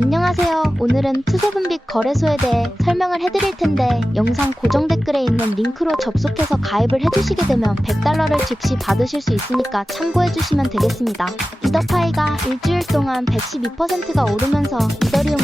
안녕하세요. 오늘은 투세분빛 거래소에 대해 설명을 해드릴 텐데 영상 고정 댓글에 있는 링크로 접속해서 가입을 해주시게 되면 100달러를 즉시 받으실 수 있으니까 참고해주시면 되겠습니다. 이더파이가 일주일 동안 112%가 오르면서 이더리움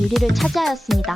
1위를 차지하였습니다.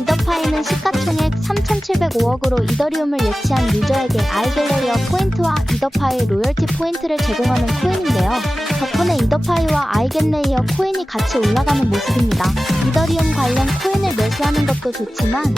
이더파이는 시가총액 3,705억으로 이더리움을 예치한 유저에게 아이글레이어 포인트와 이더파이 로열티 포인트를 제공하는 코인인데요. 덕분에 이더파이와 아이겟레이어 코인이 같이 올라가는 모습입니다. 이더리움 관련 코인을 매수하는 것도 좋지만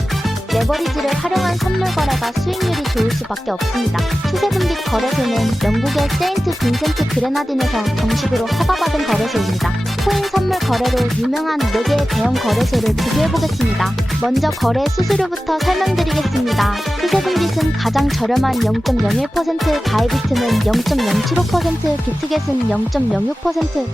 레버리지를 활용한 선물 거래가 수익률이 좋을 수밖에 없습니다. 추세분빛 거래소는 영국의 세인트 빈센트 그레나딘에서 정식으로 허가받은 거래소입니다. 코인 선물 거래로 유명한 4개의 대형 거래 소를 비교해보겠습니다. 먼저 거래 수수료부터 설명드리겠습니다. 추세분빛은 가장 저렴한 0.01%, 바이비트는 0.075%, 비트겟은 0.06%,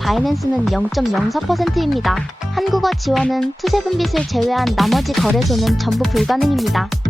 바이낸스는 0.04%입니다. 한국어 지원은 투세분빛을 제외한 나머지 거래소는 전부 불가능입니다.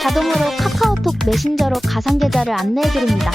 자동으로 카카오톡 메신저로 가상계좌를 안내해드립니다.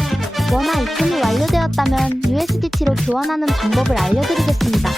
원화 입금이 완료되었다면 USDT로 교환하는 방법을 알려드리겠습니다.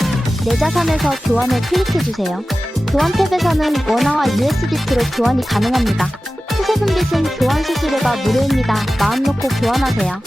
내 자산에서 교환을 클릭해주세요. 교환 탭에서는 원화와 USDT로 교환이 가능합니다. 투세분빛은 교환 수수료가 무료입니다. 마음 놓고 교환하세요.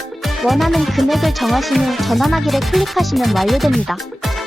원하는 금액을 정하신 후 전환하기를 클릭하시면 완료됩니다.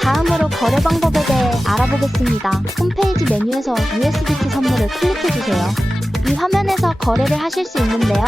다음으로 거래 방법에 대해 알아보겠습니다. 홈페이지 메뉴에서 USDT 선물을 클릭해주세요. 이 화면에서 거래를 하실 수 있는데요.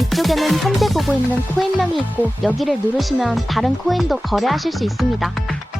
이쪽에는 현재 보고 있는 코인명이 있고 여기를 누르시면 다른 코인도 거래하실 수 있습니다.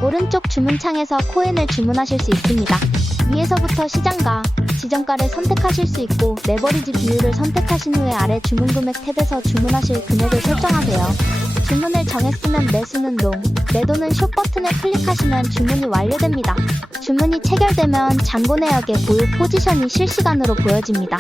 오른쪽 주문창에서 코인을 주문하실 수 있습니다. 위에서부터 시장가, 지정가를 선택하실 수 있고 레버리지 비율을 선택하신 후에 아래 주문 금액 탭에서 주문하실 금액을 설정하세요. 주문을 정했으면 매수는 롱, 매도는 숏 버튼을 클릭하시면 주문이 완료됩니다. 주문 이 체결되면 잔고 내역의 보유 포지션이 실시간으로 보여집니다.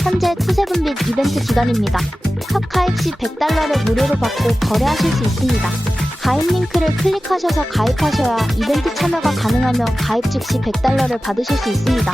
현재 투세분빛 이벤트 기간입니다. 첫 가입 시 100달러를 무료로 받고 거래하실 수 있습니다. 가입 링크를 클릭하셔서 가입하셔야 이벤트 참여가 가능하며 가입 즉시 100달러를 받으실 수 있습니다.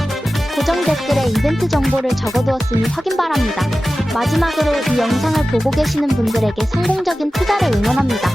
고정 댓글에 이벤트 정보를 적어두었으니 확인 바랍니다. 마지막으로 이 영상을 보고 계시는 분들에게 성공적인 투자를 응원합니다.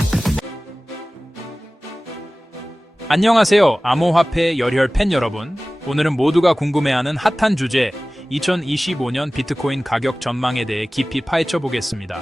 안녕하세요. 암호화폐 열혈 팬 여러분. 오늘은 모두가 궁금해하는 핫한 주제 2025년 비트코인 가격 전망에 대해 깊이 파헤쳐 보겠습니다.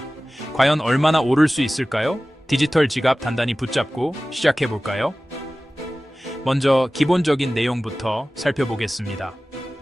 과연 얼마나 오를 수 있을까요? 디지털 지갑 단단히 붙잡고 시작해 볼까요? 먼저 기본적인 내용부터 살펴보겠습니다.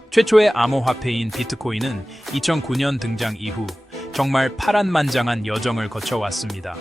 최초의 암호화폐인 비트코인은 2009년 등장 이후 정말 파란만장한 여정을 거쳐왔습니다.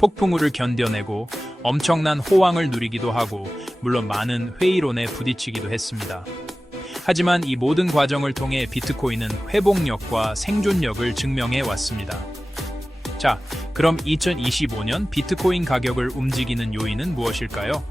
폭풍우를 견뎌내고 엄청난 호황을 누리기도 하고 물론 많은 회의론에 부딪히기도 했습니다. 하지만 이 모든 과정을 통해 비트코인은 회복력과 생존력을 증명해 왔습니다. 자, 그럼 2025년 비트코인 가격을 움직이는 요인은 무엇일까요?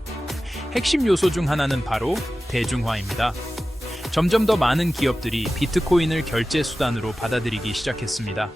핵심 요소 중 하나는 바로 대중화입니다. 점점 더 많은 기업들이 비트코인을 결제 수단으로 받아들이기 시작했습니다.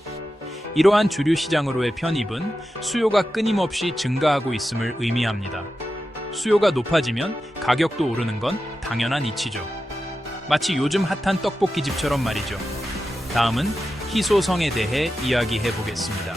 이러한 주류 시장으로의 편입은 수요가 끊임없이 증가하고 있음을 의미합니다. 수요가 높아지면 가격도 오르는 건 당연한 이치죠. 마치 요즘 핫한 떡볶이집처럼 말이죠. 다음은 희소성에 대해 이야기해 보겠습니다.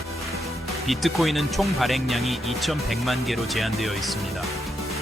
비트코인은 총 발행량이 2,100만 개로 제한되어 있습니다.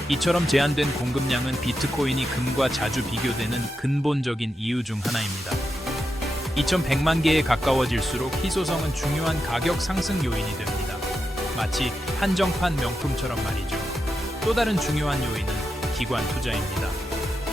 이처럼 제한된 공급량은 비트코인이 금과 자주 비교되는 근본적인 이유 중 하나입니다. 2,100만 개에 가까워질수록 희소성은 중요한 가격 상승 요인이 됩니다. 마치 한정판 명품처럼 말이죠. 또 다른 중요한 요인은 기관 투자입니다.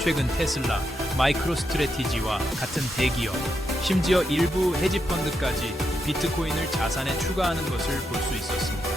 최근 테슬라, 마이크로 스트레티지와 같은 대기업, 심지어 일부 헤지펀드까지 비트코인을 자산에 추가하는 것을 볼 수 있었습니다.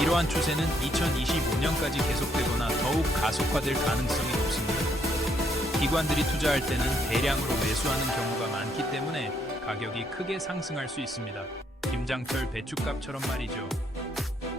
이러한 추세는 2025년까지 계속되거나 더욱 가속화될 가능성이. 기관들이 투자할 때는 대량으로 매수하는 경우가 많기 때문에 가격이 크게 상승할 수 있습니다. 김장철 배추값처럼 말이죠.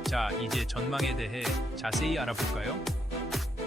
자, 이제 전망에 대해 자세히 알아볼까요?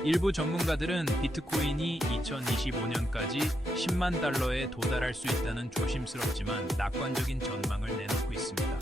일부 전문가들은 비트코인이 2025년까지 10만 달러에 도달할 수 있다는 조심스럽지만 낙관적인 전망을 내놓고 있습니다.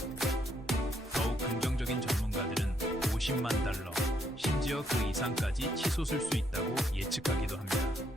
더욱 긍정적인 전문가들은 50만 달러, 심지어 그 이상까지 치솟을 수 있다고 예측하기도 합니다.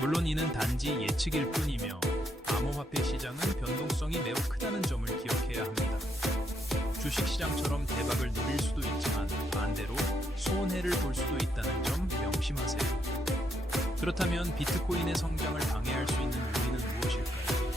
물론 이는 단지 예측일 뿐이며 암호화폐 시장은 변동성이 매우 크다는 점을 기억해야 합니다. 주식시장처럼 대박을 누릴 수도 있지만 반대로 손해를 볼 수도 있다는 점 명심하세요. 그렇다면 비트코인의 성장을 방해할 수 있는 요인은 무엇일까요?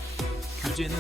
규제는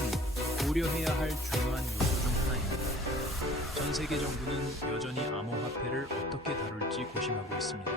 고려해야 할 중요한 요소 중 하나입니다. 전 세계 정부는 여전히 암호화폐를 어떻게 다룰지 고심하고 있습니다.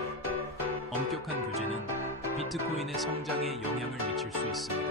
엄격한 규제는 비트코인의 성장에 영향을 미칠 수 있습니다.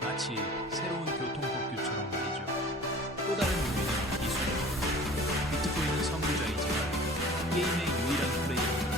마치 새로운 교통법규처럼 말이죠. 또 다른 요인은 기술. 비트코인은 선구자이지만 게임의 유일한 플레이어입니다.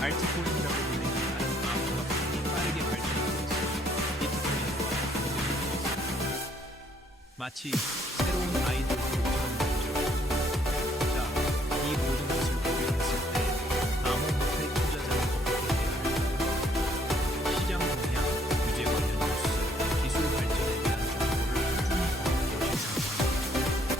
알트코인이라고 불리는 다른 암호화폐이 빠르게 발전하고 있어 비트코인과 경쟁하고. 마치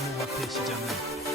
암호화폐 시장은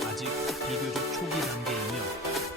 아직 비교적 초기 단계이며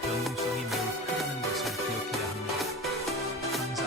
변동성이 매우 크다는 것을 기억해야 합니다. 항상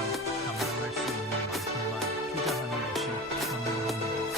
감당할 수 있는 만큼만 투자하는 것이 현명합니다.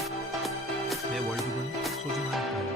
내 월급은 소중하니까요.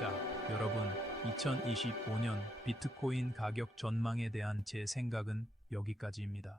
자, 여러분, 2025년 비트코인 가격 전망에 대한 제 생각은 여기까지입니다.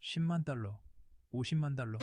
10만 달러, 50만 달러,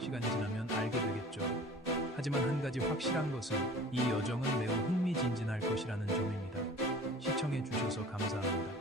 시간이 지나면 알게 되겠죠. 하지만 한 가지 확실한 것은 이 여정은 매우 흥미진진할 것이라는 점입니다. 시청해 주셔서 감사합니다.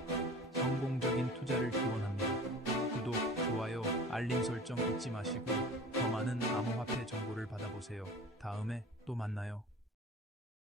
성공적인 투자를 기원합니다. 구독, 좋아요, 알림 설정 잊지 마시고 더 많은 암호화폐 정보를 받아보세요. 다음에 또 만나요.